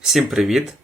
Всім привіт!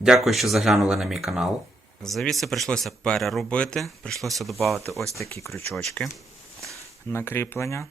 Дякую, що заглянули на мій канал. Завіси прийшлося переробити. Прийшлося додати ось такі крючочки на кріплення.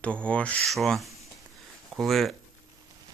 Того, що коли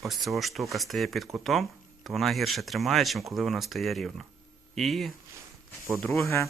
ось ця штука стає під кутом, то вона гірше тримає, ніж коли вона стає рівно. І, по-друге,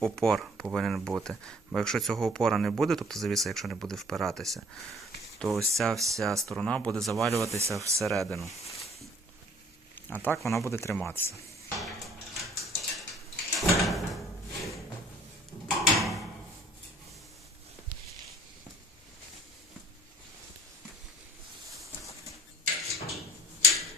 опор повинен бути. Бо якщо цього опора не буде, тобто завіса, якщо не буде впиратися, то ось ця вся сторона буде завалюватися всередину. А так вона буде триматися.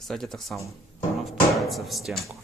Ззаді так само. Воно впирається в стінку.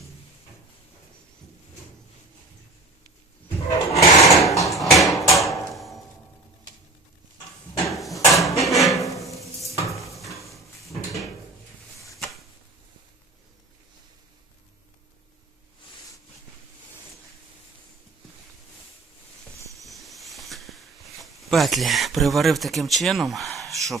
Петлі приварив таким чином, щоб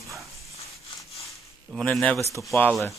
вони не виступали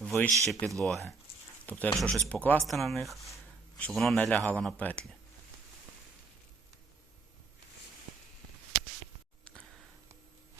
вище підлоги. Тобто, якщо щось покласти на них, щоб воно не лягало на петлі.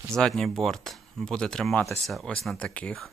Задній борт буде триматися ось на таких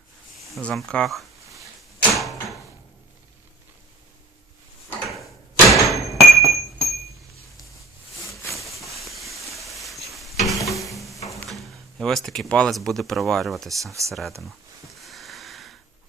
замках. Ось такий палець буде приварюватися всередину.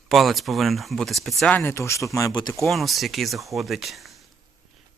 Палець повинен бути спеціальний, тому що тут має бути конус, який заходить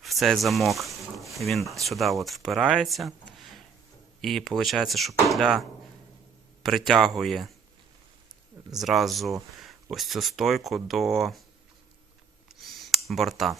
в цей замок. Він сюди от впирається. І виходить, що петля притягує зразу ось цю стойку до борта.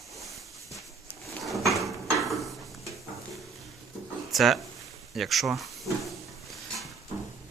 Це якщо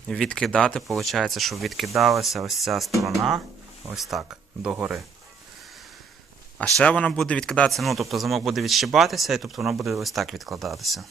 відкидати, виходить, щоб відкидалася ось ця сторона, ось так, догори. А ще вона буде відкидатися, ну, тобто замок буде відщибатися, і тобто вона буде ось так відкладатися,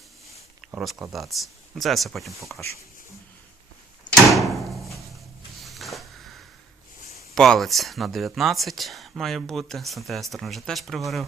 розкладатися. Ну, Це я все потім покажу. Палець на 19 має бути. З цієї сторони вже теж приварив.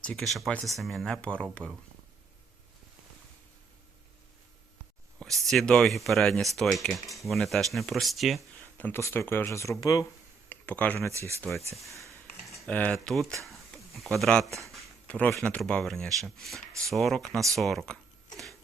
Тільки ще пальці самі не поробив. Ось ці довгі передні стойки, вони теж непрості. Там ту стойку я вже зробив, покажу на цій стойці. Е, тут квадрат, профільна труба, верніше, 40 на 40.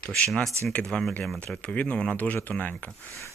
Товщина стінки 2 мм. Відповідно, вона дуже тоненька.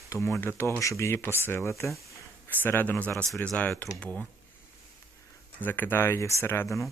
Тому для того, щоб її посилити, всередину зараз врізаю трубу, закидаю її всередину.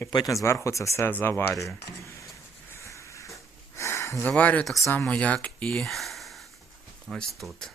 І потім зверху це все заварюю. Заварюю так само, як і ось тут.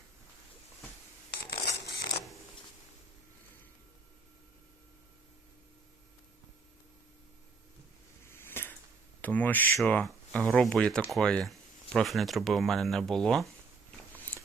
Тому що грубої такої профільної труби у мене не було.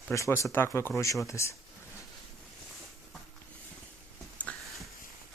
Прийшлося так викручуватись.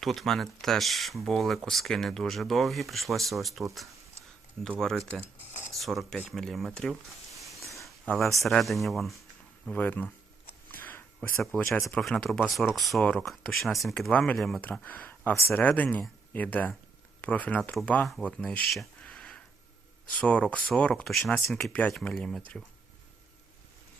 Тут в мене теж були куски не дуже довгі, прийшлося ось тут доварити 45 мм. Але всередині вон видно. Ось це виходить профільна труба 40-40, товщина стінки 2 мм, а всередині йде профільна труба, от нижче. 40-40, товщина стінки 5 мм.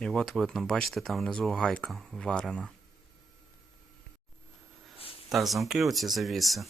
І от видно, бачите, там внизу гайка варена. Так, замки оці завіси.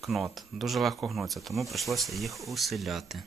Кнот. Дуже легко гнуться, тому прийшлося їх усиляти.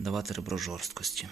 Давати ребро жорсткості.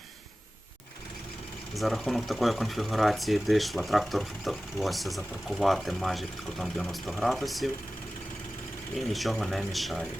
За рахунок такої конфігурації дишла трактор вдалося запаркувати майже під кутом 90 градусів і нічого не мішає.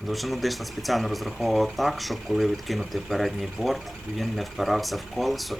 Довжину дишла спеціально розраховував так, щоб коли відкинути передній борт, він не впирався в колесо.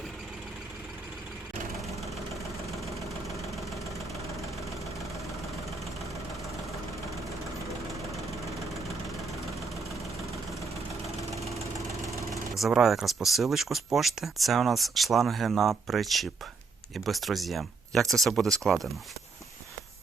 Забрав якраз посилочку з пошти. Це у нас шланги на причіп і бистроз'єм. Як це все буде складено?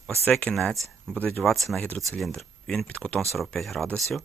Ось цей кінець буде діватися на гідроциліндр. Він під кутом 45 градусів.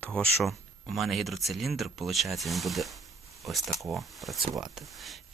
Того що у мене гідроциліндр, виходить, він буде ось такого працювати.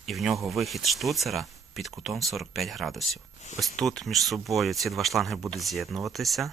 І в нього вихід штуцера під кутом 45 градусів. Ось тут між собою ці два шланги будуть з'єднуватися.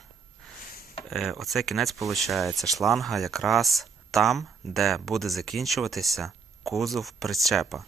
Е, Оцей кінець, виходить, шланга якраз там, де буде закінчуватися кузов причепа.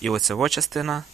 І оця частина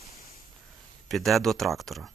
піде до трактора.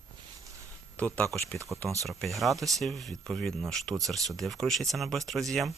Тут також під кутом 45 градусів, відповідно, штуцер сюди включиться на бистроз'єм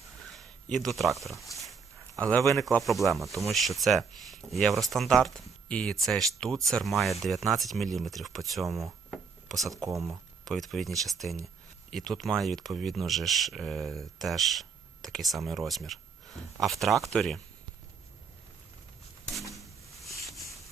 і до трактора. Але виникла проблема, тому що це євростандарт, і цей штуцер має 19 мм по цьому посадковому, по відповідній частині. І тут має, відповідно, ж, е, теж такий самий розмір. А в тракторі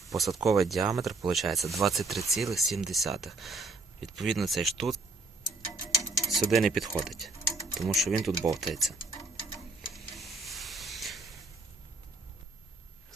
посадковий діаметр виходить 23,7. Відповідно, цей штуц сюди не підходить, тому що він тут бовтається.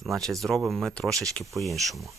Значить, зробимо ми трошечки по-іншому.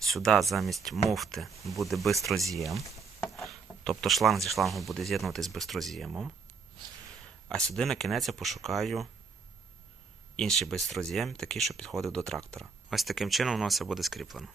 Сюди замість муфти буде бистроз'єм. Тобто шланг зі шлангом буде з'єднуватись з бистроз'ємом. А сюди на кінець я пошукаю інший бистроз'єм, такий, що підходить до трактора. Ось таким чином воно все буде скріплено.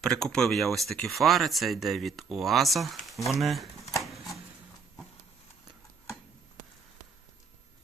Прикупив я ось такі фари, це йде від УАЗа. Вони.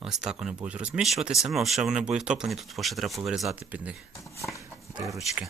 Ось так вони будуть розміщуватися. Ну, ще вони будуть втоплені, тут ще треба повирізати під них дирочки.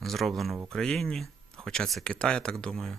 Зроблено в Україні. Хоча це Китай, я так думаю.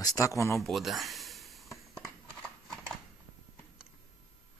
Ось так воно буде.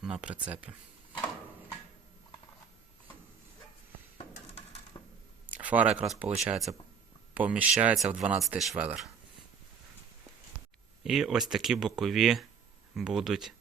На прицепі. Фара якраз виходить, поміщається в 12 швелер. І ось такі бокові будуть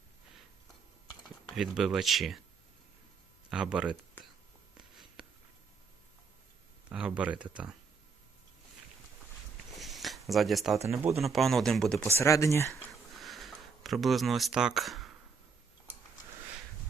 відбивачі. Габарити. Габарити, так. Ззаді ставити не буду, напевно, один буде посередині. Приблизно ось так.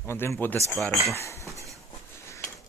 Один буде спереду.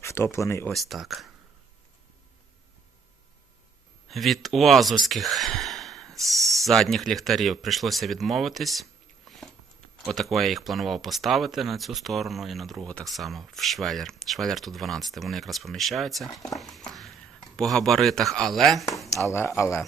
Втоплений ось так. Від уазовських задніх ліхтарів прийшлося відмовитись. Отако я їх планував поставити на цю сторону і на другу так само в швелер. Швелер тут 12, вони якраз поміщаються по габаритах, але, але, але.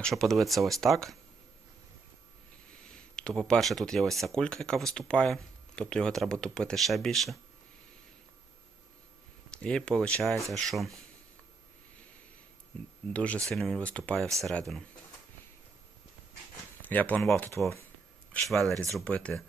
Якщо подивитися ось так, то, по-перше, тут є ось ця кулька, яка виступає, тобто його треба тупити ще більше. І виходить, що дуже сильно він виступає всередину. Я планував тут в швелері зробити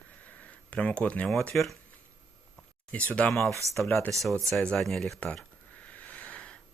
прямокутний отвір. І сюди мав вставлятися оцей задній ліхтар.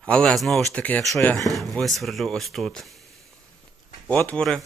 Але знову ж таки, якщо я висверлю ось тут отвори,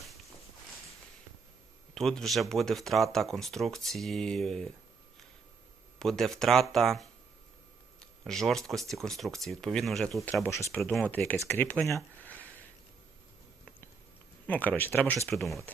тут вже буде втрата конструкції, буде втрата жорсткості конструкції. Відповідно, вже тут треба щось придумати, якесь кріплення. Ну, коротше, треба щось придумувати.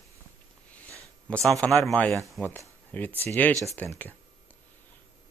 Бо сам фонарь має от, від цієї частинки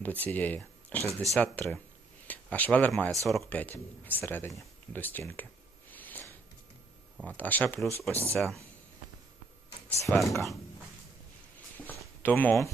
до цієї 63. А швелер має 45 всередині до стінки. От, А ще плюс ось ця сферка. Тому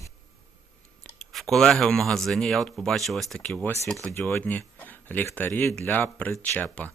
в колеги в магазині я от побачив ось такі ось світлодіодні ліхтарі для причепа.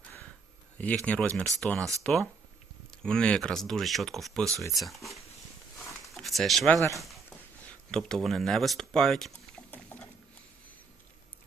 Їхній розмір 100 на 100. Вони якраз дуже чітко вписуються в цей швелер. Тобто вони не виступають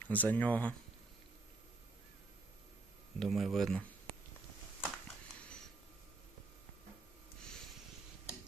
за нього. Думаю, видно.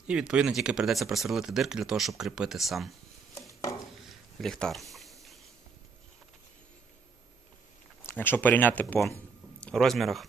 І відповідно тільки прийдеться просверлити дирки для того, щоб кріпити сам ліхтар. Якщо порівняти по розмірах,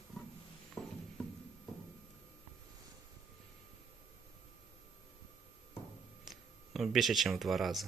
ну, більше, ніж в два рази.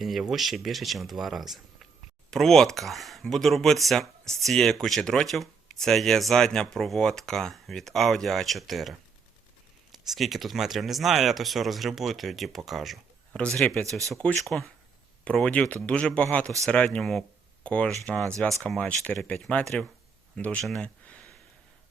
Він є вущий більше, ніж в два рази. Проводка. Буде робитися з цієї кучі дротів. Це є задня проводка від Audi A4. Скільки тут метрів не знаю, я то все розгрибую, тоді покажу. Розгріб я цю всю кучку. Проводів тут дуже багато. В середньому кожна зв'язка має 4-5 метрів довжини.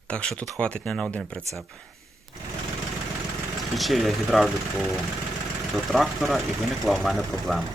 Так що тут хватить не на один прицеп. Включив я гідравліку до трактора і виникла в мене проблема.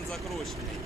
Кран закручений.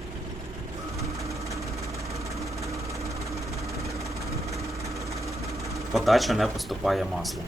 В подачу не поступає масло.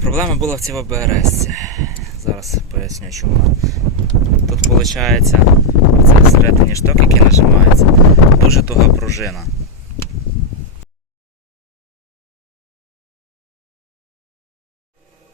Проблема була в цій ОБРС. Зараз поясню чому. Тут виходить, це всередині шток, який нажимається. Дуже туга пружина.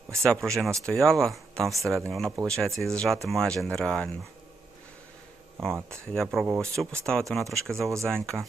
Ось ця пружина стояла там всередині, вона, виходить, і зжати майже нереально. От. Я пробував ось цю поставити, вона трошки завузенька.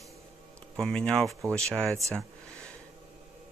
Поміняв, виходить,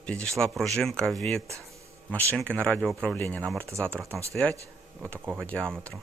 підійшла пружинка від машинки на радіоуправлінні. На амортизаторах там стоять отакого діаметру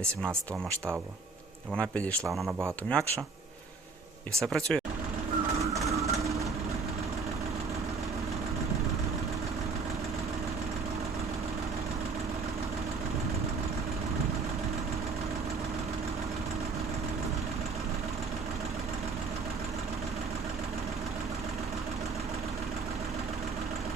18 масштабу. Вона підійшла, вона набагато м'якша. І все працює.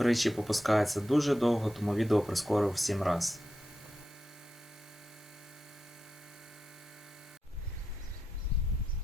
Притчі попускається дуже довго, тому відео прискорив в 7 раз.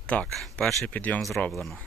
Так, перший підйом зроблено.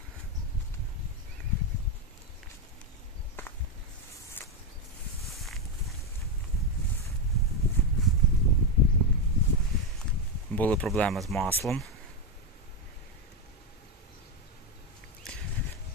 Були проблеми з маслом.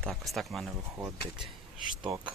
Так, ось так в мене виходить шток.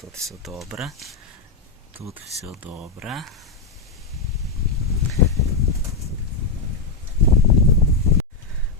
Тут все добре. Тут все добре.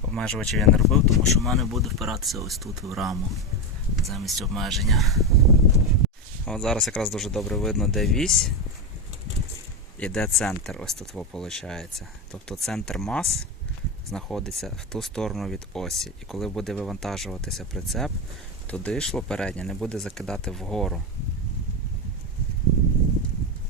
Обмежувачів я не робив, тому що в мене буде впиратися ось тут в раму замість обмеження. От зараз якраз дуже добре видно, де вісь і де центр. Ось тут виходить. Тобто центр мас знаходиться в ту сторону від осі. І коли буде вивантажуватися прицеп, то дишло переднє не буде закидати вгору.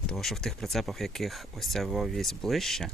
Тому що в тих прицепах, в яких ось ця вісь ближче,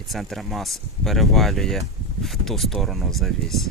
і центр мас перевалює в ту сторону за вісь,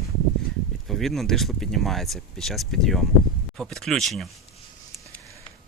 відповідно, дишло піднімається під час підйому. По підключенню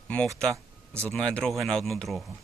муфта з одної другої на одну другу.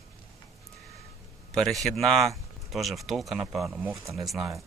Перехідна, теж втулка, напевно, муфта, не знаю.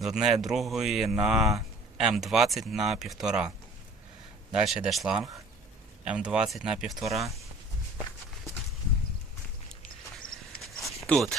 З однієї другої на М20 на 1,5. Далі йде шланг М20 на 1,5. Тут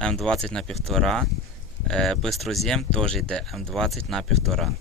М20 на 1,5. Е, Бистроз'єм теж йде М20 на 1,5.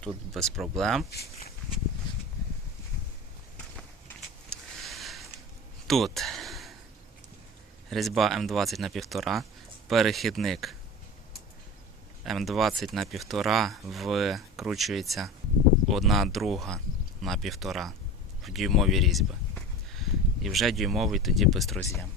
Тут без проблем. Тут різьба М20 на 1,5. Перехідник М20 на 1,5 викручується одна друга на 1,5 в дюймові різьби. І вже дюймовий тоді бистроз'єм,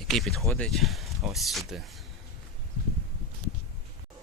який підходить ось сюди.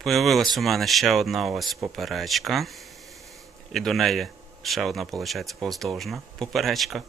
Появилась у мене ще одна ось поперечка. І до неї ще одна, виходить, повздовжна поперечка.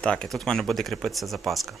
Так, і тут в мене буде кріпитися запаска.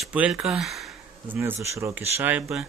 Шпилька, знизу широкі шайби,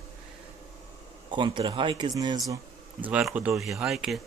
контргайки знизу, зверху довгі гайки,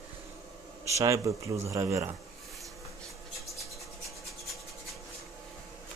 шайби плюс гравіра.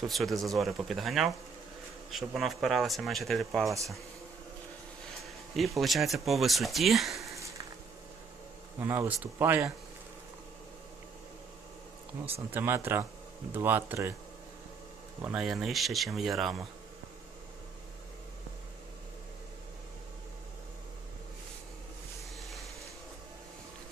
Тут сюди зазори попідганяв, щоб вона впиралася, менше теліпалася. І виходить по висоті вона виступає ну, сантиметра 2-3. Вона є нижча, ніж є рама.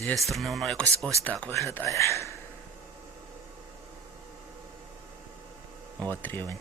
Цієї сторони воно якось ось так виглядає. От рівень.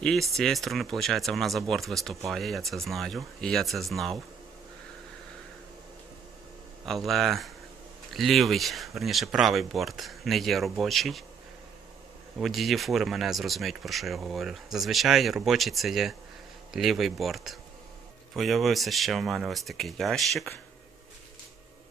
І з цієї сторони, виходить, вона за борт виступає, я це знаю, і я це знав. Але лівий, верніше правий борт не є робочий. Водії фури мене зрозуміють, про що я говорю. Зазвичай робочий це є лівий борт. Появився ще у мене ось такий ящик.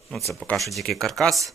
Ну, це поки що тільки каркас.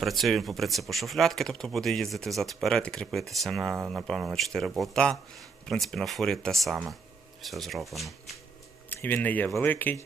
Працює він по принципу шуфлятки, тобто буде їздити взад вперед і кріпитися на, напевно, на 4 болта. В принципі, на фурі те саме. Все зроблено. І він не є великий.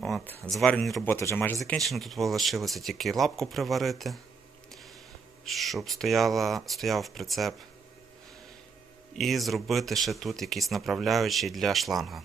От. Зварені роботи вже майже закінчені. Тут залишилося тільки лапку приварити, щоб стояла, стояв прицеп. І зробити ще тут якийсь направляючий для шланга.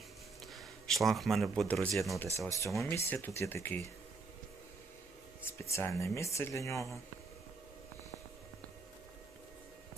Шланг в мене буде роз'єднуватися ось в цьому місці. Тут є такий спеціальне місце для нього.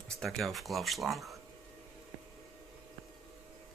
Ось так я вклав шланг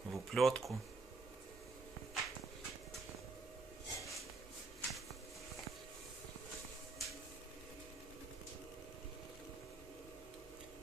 в упльотку.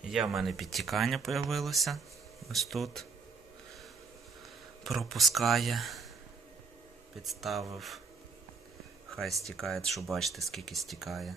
Є в мене підтікання появилося. Ось тут. Пропускає. Підставив. Хай стікає, щоб бачите, скільки стікає.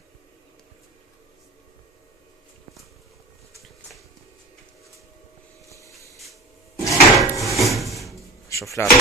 Шуфлядка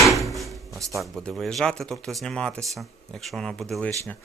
ось так буде виїжджати, тобто зніматися, якщо вона буде лишня.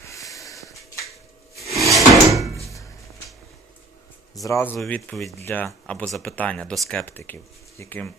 Зразу відповідь для або запитання до скептиків, яким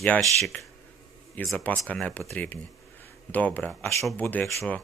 ящик і запаска не потрібні. Добре, а що буде, якщо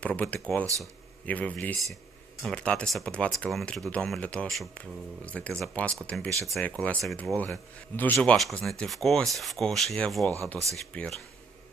пробити колесо і ви в лісі? Вертатися по 20 км додому для того, щоб е, знайти запаску, тим більше це є колеса від Волги. Дуже важко знайти в когось, в кого ж є Волга до сих пір.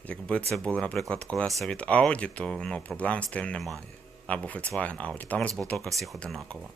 Якби це були, наприклад, колеса від Audi, то ну, проблем з тим немає. Або Volkswagen Audi. Там розболтовка всіх одинакова.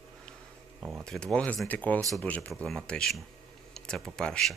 От. Від Волги знайти колесо дуже проблематично. Це по-перше.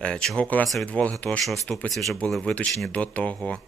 Е, Чого колеса від Волги? Того, що ступиці вже були виточені до того,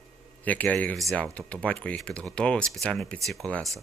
як я їх взяв. Тобто батько їх підготовив спеціально під ці колеса.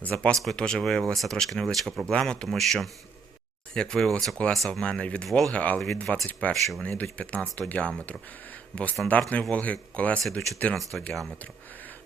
З запаскою теж виявилася трошки невеличка проблема, тому що, як виявилося, колеса в мене від Волги, але від 21-ї, вони йдуть 15 діаметру. Бо в стандартної Волги колеса йдуть 14 діаметру.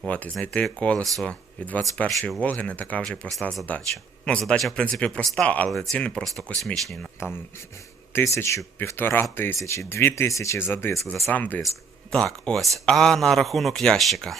От, і знайти колесо від 21-ї Волги не така вже й проста задача. Ну, задача, в принципі, проста, але ціни просто космічні. Там тисячу, півтора тисячі, дві тисячі за диск, за сам диск. Так, ось. А на рахунок ящика.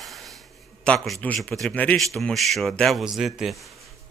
Також дуже потрібна річ, тому що де возити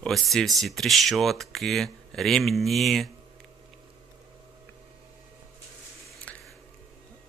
ось ці всі тріщотки, рівні,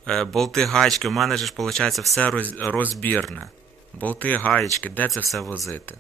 е, болти гачки. У мене ж виходить все розбірне. Болти, гаєчки, де це все возити?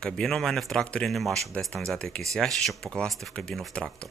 Кабіну у мене в тракторі нема, щоб десь там взяти якийсь ящичок, покласти в кабіну в трактор.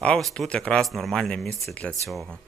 А ось тут якраз нормальне місце для цього,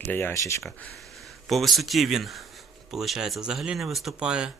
для ящичка. По висоті він, виходить, взагалі не виступає.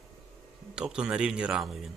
Тобто на рівні рами він.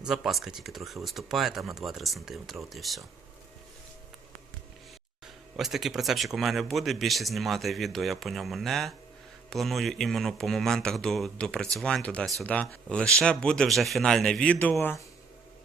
Запаска тільки трохи виступає, там на 2-3 см, от і все. Ось такий прицепчик у мене буде. Більше знімати відео я по ньому не планую іменно по моментах до допрацювань туди-сюди. Лише буде вже фінальне відео,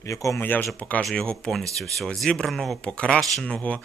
в якому я вже покажу його повністю всього зібраного, покращеного.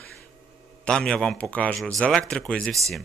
Там я вам покажу з електрикою, зі всім.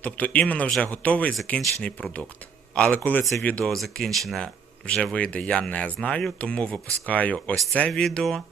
Тобто іменно вже готовий закінчений продукт. Але коли це відео закінчене вже вийде, я не знаю, тому випускаю ось це відео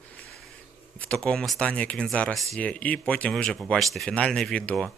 в такому стані, як він зараз є, і потім ви вже побачите фінальне відео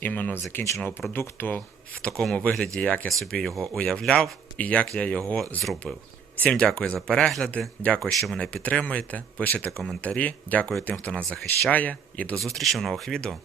іменно закінченого продукту в такому вигляді, як я собі його уявляв і як я його зробив. Всім дякую за перегляди, дякую, що мене підтримуєте. Пишите коментарі, дякую тим, хто нас захищає, і до зустрічі в нових відео.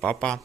Па-па!